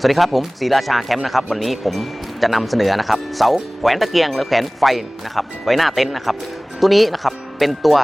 สวัสดีครับผมศรีราชาแคมป์นะครับวันนี้ผมจะนำเสนอนะครับเสาแขวนตะเกียงและแขวนไฟนะครับไว้หน้าเต็นท์นะครับตัวนี้นะครับเป็นตัว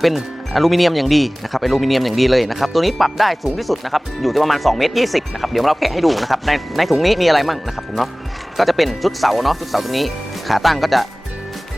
เป็นอลูมิเนียมอย่างดีนะครับอลูมิเนียมอย่างดีเลยนะครับตัวนี้ปรับได้สูงที่สุดนะครับอยู่ที่ประมาณ2เมตร20นะครับเดี๋ยวเราแกะให้ดูนะครับในในถุงนี้มีอะไรมั่งนะครับผมเนาะก็จะเป็นชุดเสาเนาะชุดเสาตัวนี้ขาตั้งก็จะ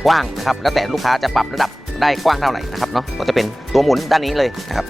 กว้างนะครับแล้วแต่ลูกค้าจะปรับระดับได้กว้างเท่าไหร่นะครับเนาะก็จะเป็นตัวหมุนด้านนี้เลยนะครับ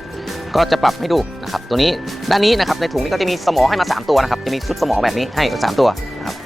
ก็จะปรับให้ดูนะครับตัวนี้ด้านนี้นะครับในถุงนี้ก็จะมีสมอให้มา 3 ตัวนะครับจะมีชุดสมอแบบนี้ให้ 3 ตัวนะครับ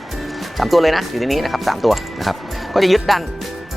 สามตัวเลยนะอยู่ในนี้นะครับสามตัวนะครับก็จะยึดด้าน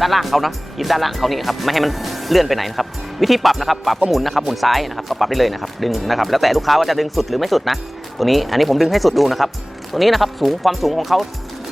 ด้านล่างเขาเนาะยึดด้านล่างเขานี่ครับไม่ให้มันเลื่อนไปไหนนะครับวิธีปรับนะครับปรับก็หมุนนะครับหมุนซ้ายนะครับก็ปรับได้เลยนะครับดึงนะครับแล้วแต่ลูกค้าว่าจะดึงสุดหรือไม่สุดนะตัวนี้อันนี้ผมดึงให้สุดดูนะครับตัวนี้นะครับสูงความสูงของเขา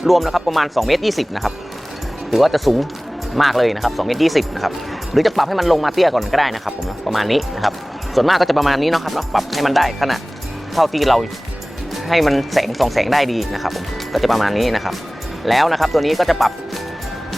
รวมนะครับประมาณ2เมตร20นะครับถือว่าจะสูงมากเลยนะครับ2เมตร20นะครับหรือจะปรับให้มันลงมาเตี้ยก่อนก็ได้นะครับผมนะประมาณนี้นะครับ ส่วนมากก็จะประมาณนี้เนาะครับเนาะปรับให้มันได้ขนาดเท่าที่เราให้มันแสงส่องแสงได้ดีนะครับผมก็จะประมาณนี้นะครับ แล้วนะครับตัวนี้ก็จะปรับ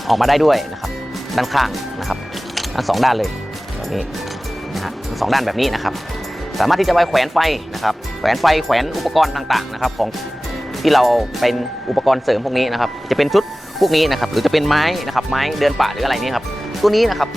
ออกมาได้ด้วยนะครับ ด้านข้างนะครับทั้งสองด้านเลยแบบนี้นะฮะทั้งสองด้านแบบนี้นะครับ สามารถที่จะไว้แขวนไฟนะครับแขวนไฟแขวนอุปกรณ์ต่างๆนะครับของที่เราเป็นอุปกรณ์เสริมพวกนี้นะครับ จะเป็นชุดพวกนี้นะครับ หรือจะเป็นไม้นะครับ ไม้เดินป่าหรืออะไรนี่ครับ ตัวนี้นะครับ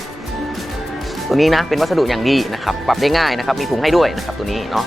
ตัวนี้นะเป็นวัสดุอย่างดีนะครับปรับได้ง่ายนะครับมีถุงให้ด้วยนะครับตัวนี้เนาะ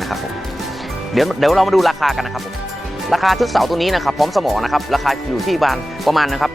นะครับผมเดี๋ยวเดี๋ยวเรามาดูราคากันนะครับผมราคาชุดเสาตัวนี้นะครับพร้อมสมอนะครับราคาอยู่ที่บานประมาณนะครับ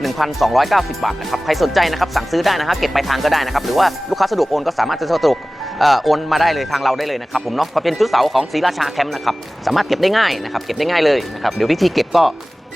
1,290 บาทนะครับใครสนใจนะครับสั่งซื้อได้นะครับเก็บไปทางก็ได้นะครับหรือว่าลูกค้าสะดวกโอนก็สามารถจะสะดวกเอ่อโอนมาได้เลยทางเราได้เลยนะครับผมเนาะเพราะเป็นชุดเสาของศรีราชาแคมป์นะครับสามารถเก็บได้ง่ายนะครับเก็บได้ง่ายเลยนะครับเดี๋ยววิธีเก็บก็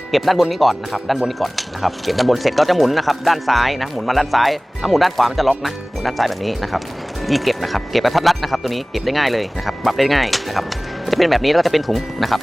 เก็บด้านบนนี้ก่อนนะครับด้านบนนี้ก่อนนะครับเก็บด้านบนเสร็จก็จะหมุนนะครับด้านซ้ายนะหมุนมาด้านซ้ายถ้าหมุนด้านขวามันจะล็อกนะหมุนด้านซ้ายแบบนี้นะครับยี่เก็บนะครับเก็บกระทัดรัดนะครับตัวนี้เก็บได้ง่ายเลยนะครับปรับได้ง่ายนะครับจะเป็นแบบนี้แล้วก็จะเป็นถุงนะครับ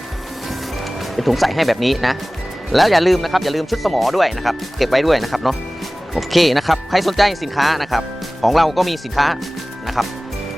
เป็นถุงใส่ให้แบบนี้นะแล้วอย่าลืมนะครับอย่าลืมชุดสมอด้วยนะครับเก็บไว้ด้วยนะครับเนาะโอเคนะครับใครสนใจสินค้านะครับของเราก็มีสินค้านะครับ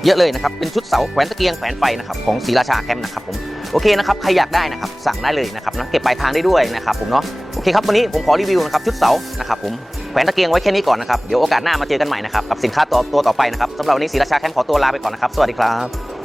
เยอะเลยนะครับ เป็นชุดเสาแขวนตะเกียงแขวนไฟนะครับของศรีราชาแคมป์นะครับผมโอเคนะครับใครอยากได้นะครับสั่งได้เลยนะครับนะเก็บปลายทางได้ด้วยนะครับผมเนาะโอเคครับวันนี้ผมขอรีวิวนะครับชุดเสานะครับผมแขวนตะเกียงไว้แค่นี้ก่อนนะครับเดี๋ยวโอกาสหน้ามาเจอกันใหม่นะครับกับสินค้าตัวตัวต่อไปนะครับสำหรับวันนี้ศรีราชาแคมป์ขอตัวลาไปก่อนนะครับสวัสดีครับ